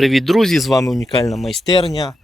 Привіт, друзі! З вами унікальна майстерня.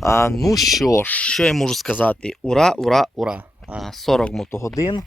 А, ну що ж, що я можу сказати? Ура, ура, ура! А, 40 мотогодин.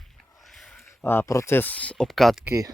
А, процес обкатки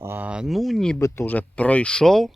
а, ну, нібито вже пройшов.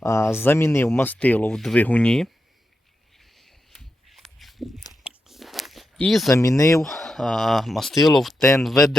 А, замінив мастило в двигуні. І замінив а, мастило в ТНВД.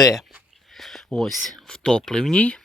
Ось в топливній.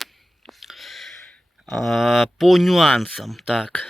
По нюансам, так.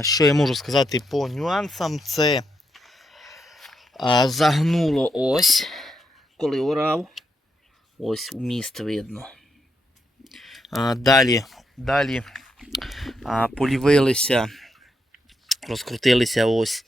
Що я можу сказати по нюансам? Це загнуло ось, коли орав. Ось у міст видно. Далі, далі полівилися, розкрутилися ось.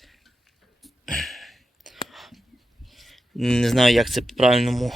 Не знаю, як це по-правильному.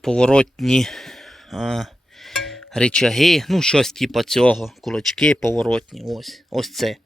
Поворотні. Речаги, ну щось типу цього, кулачки поворотні. Ось ось це,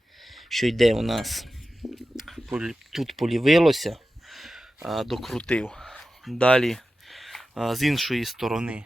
що йде у нас. Тут полівилося, докрутив. Далі з іншої сторони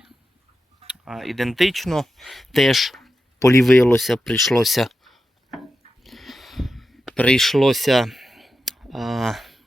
ідентично теж полівилося, прийшлося. Прийшлося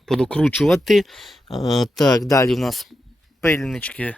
подокручувати. Так, далі у нас пильнички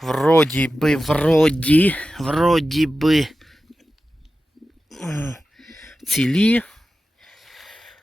Вроді би, вроді, вроді би м, цілі.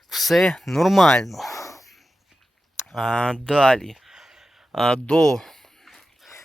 Все нормально. А далі а, до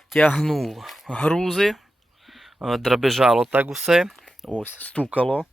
тягнув грузи, а, драбежало так усе. Ось, стукало.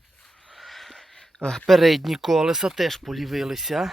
Передні колеса теж полівилися.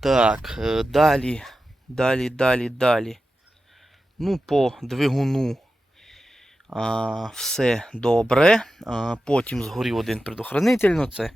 Так, е, далі. Далі, далі, далі. Ну, по двигуну а, все добре. А, потім згорів один предохранитель. Ну, це,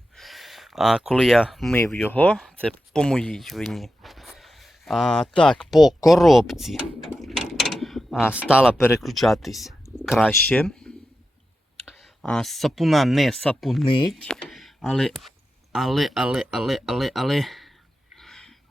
а, коли я мив його, це по моїй вині. А, так, по коробці а, стала переключатись краще. А, сапуна не сапунить. Але, але, але, але, але, але.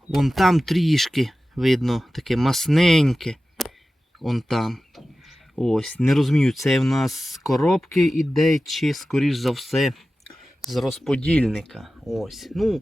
Вон там трішки видно таке масненьке. Вон там. Ось. Не розумію, це в нас з коробки іде, чи, скоріш за все, з розподільника. Ось. Ну,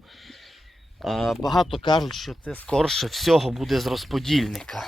багато кажуть, що це скорше всього буде з розподільника.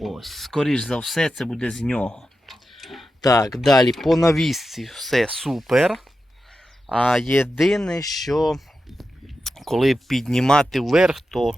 Ось, скоріш за все, це буде з нього. Так, далі по навісці все супер. А єдине, що коли піднімати вверх, то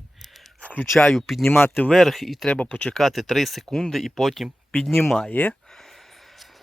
включаю піднімати вверх і треба почекати 3 секунди і потім піднімає.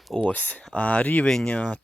Ось. А рівень е,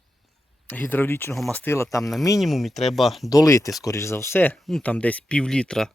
гідравлічного мастила там на мінімумі треба долити, скоріш за все. Ну там десь пів літра.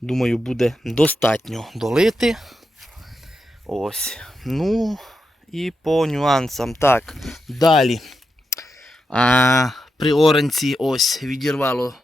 Думаю, буде достатньо долити. Ось. Ну і по нюансам. Так, далі. А, при оранці ось відірвало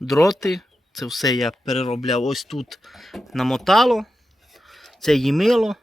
дроти. Це все я переробляв. Ось тут намотало, це їмило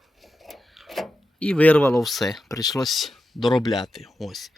і вирвало все. Прийшлось доробляти. Ось.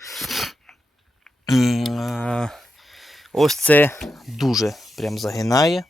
Ось це дуже прям загинає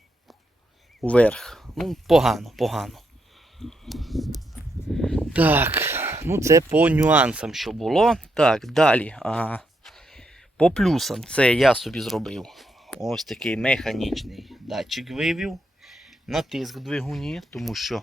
вверх. Ну, погано, погано. Так, ну це по нюансам, що було. Так, далі. А, по плюсам це я собі зробив. Ось такий механічний датчик вивів на тиск двигуні, тому що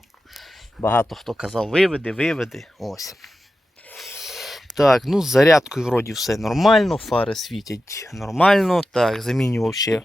багато хто казав виведи, виведи. Ось. Так, ну з зарядкою вроді все нормально, фари світять нормально. Так, замінював ще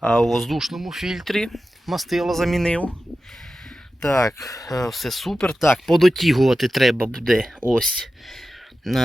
а, у воздушному фільтрі мастило замінив. Так, е, все супер. Так, подотягувати треба буде ось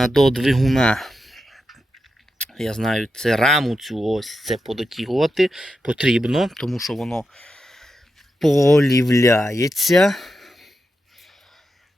до двигуна. Я знаю, це раму цю ось це подотягувати потрібно, тому що воно полівляється.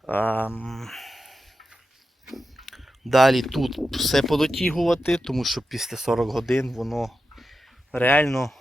Ам, Далі тут все подотягувати, тому що після 40 годин воно реально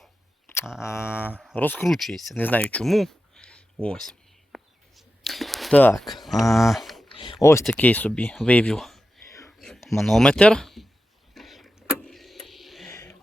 а, розкручується. Не знаю чому. Ось. Так. А, ось такий собі вивів манометр.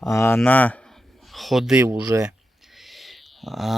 На ходив уже.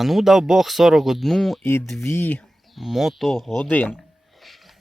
Ну, дав Бог 41 і 2 мотогодин.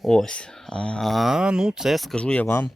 Ось. А, ну це скажу я вам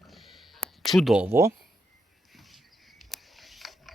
чудово.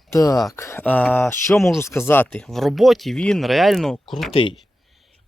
Так, а, що можу сказати? В роботі він реально крутий.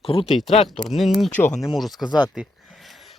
Крутий трактор. Ні- Нічого не можу сказати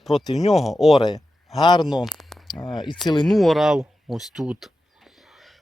проти нього. Оре гарно. А, і цілину орав ось тут.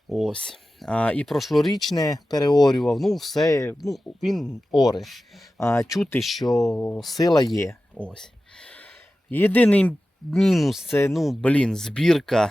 Ось. А, і прошлорічне переорював. Ну, все, ну, він оре. А, чути, що сила є. Ось. Єдиний мінус це, ну, блін, збірка.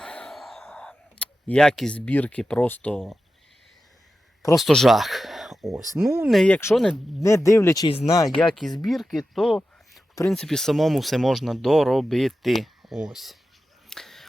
Якість збірки просто. Просто жах. Ось. Ну, не, якщо не, не дивлячись на якість збірки, то в принципі самому все можна доробити. Ось.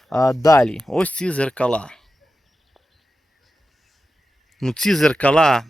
А далі, ось ці зеркала. Ну, ці зеркала.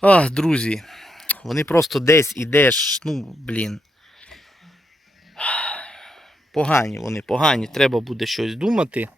А, друзі, вони просто десь ідеш, ну, блін. Погані вони, погані. Треба буде щось думати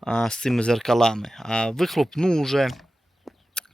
а, з цими зеркалами. А вихлопну вже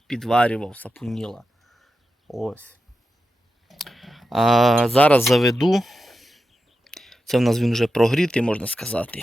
підварював, сапуніла. Ось. А, зараз заведу. Це в нас він вже прогрітий, можна сказати.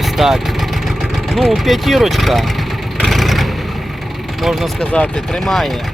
Ось так. Ну, п'ятірочка. Можна сказати, тримає.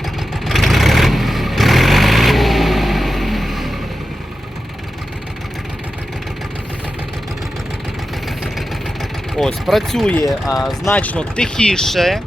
Ось, працює а, значно тихіше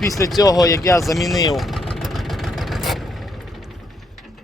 після цього, як я замінив.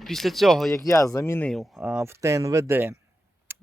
Після цього, як я замінив а, в ТНВД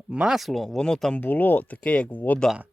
масло, воно там було таке, як вода.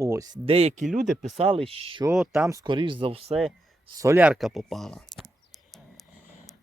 Ось, деякі люди писали, що там, скоріш за все, солярка попала.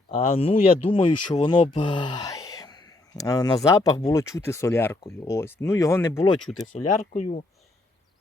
А, ну, я думаю, що воно б на запах було чути соляркою. Ось. Ну, його не було чути соляркою.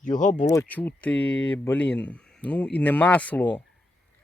Його було чути, блін, ну і не масло,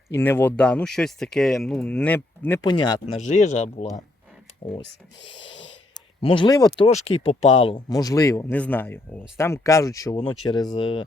і не вода. Ну, щось таке, ну, не, непонятна жижа була. Ось. Можливо, трошки й попало. Можливо, не знаю. Ось. Там кажуть, що воно через е,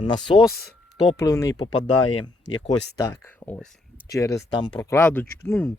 насос топливний попадає. Якось так. Ось. Через там прокладочку. Ну,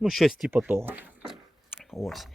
ну щось типу того. Ось.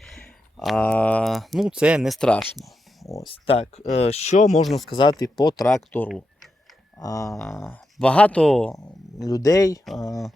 А, ну, це не страшно. Ось так. Е, Що можна сказати по трактору? А, Багато людей а,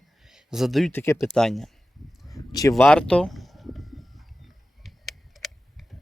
задають таке питання. Чи варто,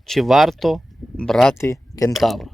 чи варто брати кентавр?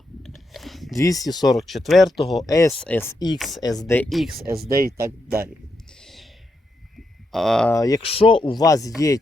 244-го, SSX, SDX, SD і так далі. А, Якщо у вас є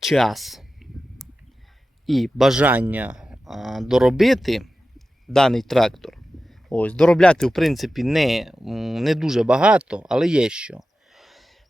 час і бажання а, доробити даний трактор. Ось, доробляти, в принципі, не, не дуже багато, але є що.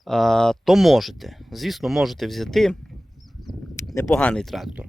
А, то можете. Звісно, можете взяти непоганий трактор.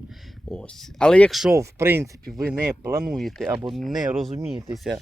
Ось. Але якщо, в принципі, ви не плануєте або не розумієтеся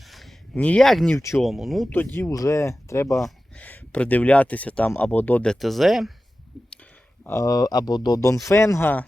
ніяк ні в чому, ну тоді вже треба придивлятися там або до ДТЗ, або до Донфенга.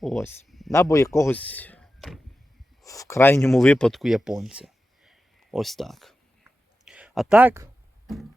Ось або якогось в крайньому випадку японця. Ось так. А так,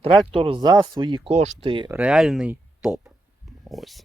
трактор за свої кошти реальний топ. Ось.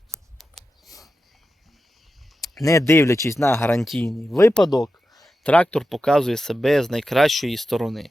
Не дивлячись на гарантійний випадок, трактор показує себе з найкращої сторони.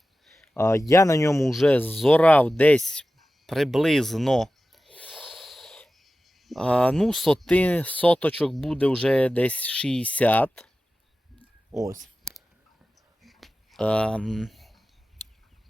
Я на ньому вже зорав десь приблизно ну, соти, соточок буде вже десь 60. Ось. Ем,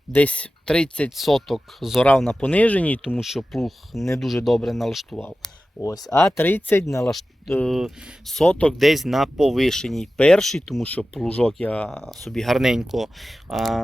десь 30 соток зорав на пониженій, тому що плуг не дуже добре налаштував. Ось. А 30 налаш... е, соток десь на повишеній першій, тому що плужок я собі гарненько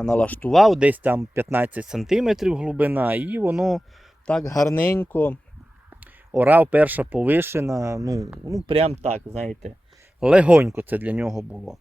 налаштував, десь там 15 см глибина, і воно так гарненько орав перша повишена, ну, ну прям так, знаєте, легонько це для нього було.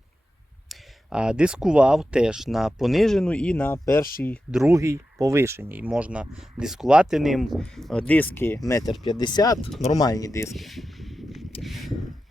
А дискував теж на понижену і на першій, другій повишеній. Можна дискувати ним. Е, Диски 1,50 м, нормальні диски.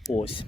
Ось.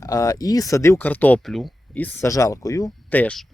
А, і садив картоплю із сажалкою теж.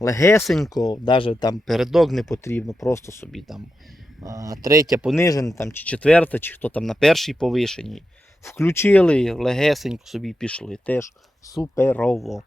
легесенько, навіть там передок не потрібно, просто собі там третя понижена, там, чи четверта, чи хто там на першій повишеній. Включили, легесенько собі пішли. Теж суперово.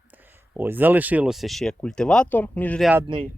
Ось, залишилося ще культиватор міжрядний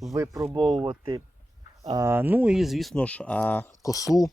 випробовувати. А, ну і, звісно ж, а, косу,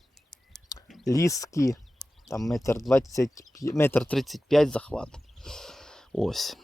ліски, там метр 20, метр 35 захват. Ось.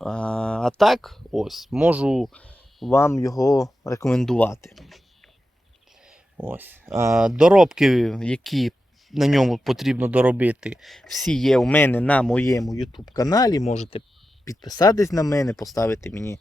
А, а так, ось, можу вам його рекомендувати. Ось. А, доробки, які на ньому потрібно доробити, всі є у мене на моєму YouTube каналі. Можете підписатись на мене, поставити мені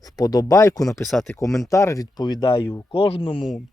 вподобайку, написати коментар, відповідаю кожному,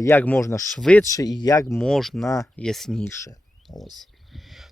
як можна швидше і як можна ясніше. Ось.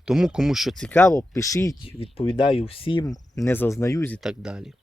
Тому, кому що цікаво, пишіть, відповідаю всім, не зазнаюсь і так далі.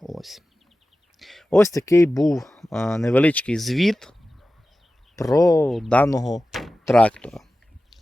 Ось. Ось такий був невеличкий звіт про даного трактора.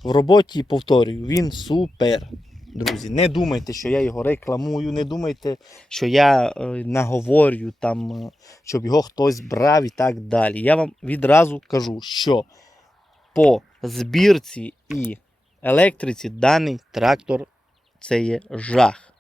В роботі, повторюю, він супер. Друзі, не думайте, що я його рекламую, не думайте, що я е, наговорю, там, е, щоб його хтось брав і так далі. Я вам відразу кажу, що по збірці і електриці даний трактор це є жах.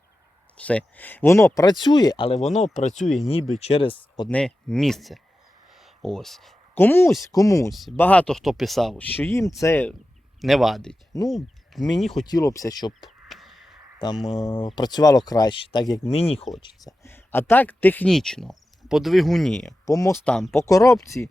Все. Воно працює, але воно працює ніби через одне місце. Ось. Комусь, комусь, багато хто писав, що їм це не вадить. Ну, мені хотілося б, щоб там е, працювало краще, так як мені хочеться. А так, технічно, по двигуні, по мостам, по коробці,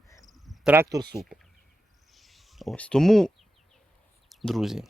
трактор супер. Ось тому, друзі,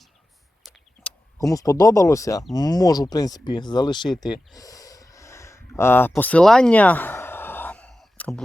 кому сподобалося, можу, в принципі, залишити а, посилання.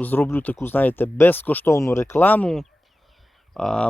Зроблю таку, знаєте, безкоштовну рекламу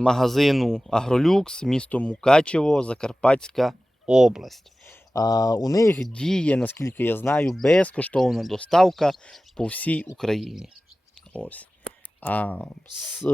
магазину Агролюкс, місто Мукачево, Закарпатська область. У них діє, наскільки я знаю, безкоштовна доставка по всій Україні. Ось.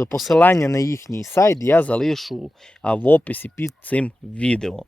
Посилання на їхній сайт я залишу в описі під цим відео.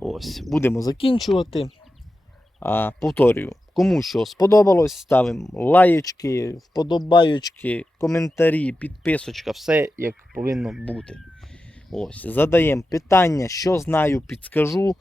Ось, будемо закінчувати. Повторюю, кому що сподобалось, ставимо лаєчки, вподобаючки, коментарі, підписочка, все як повинно бути. Ось, задаємо питання, що знаю, підскажу,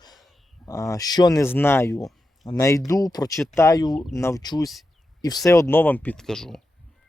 що не знаю, найду, прочитаю, навчусь і все одно вам підкажу.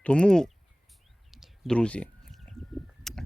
Тому, друзі,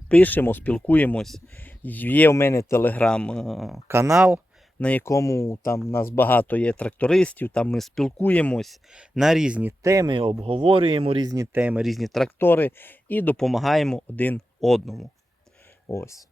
пишемо, спілкуємось. Є в мене телеграм-канал, на якому там нас багато є трактористів. Там ми спілкуємось на різні теми, обговорюємо різні теми, різні трактори і допомагаємо один одному. Ось.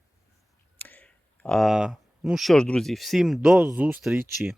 А, ну що ж, друзі, всім до зустрічі!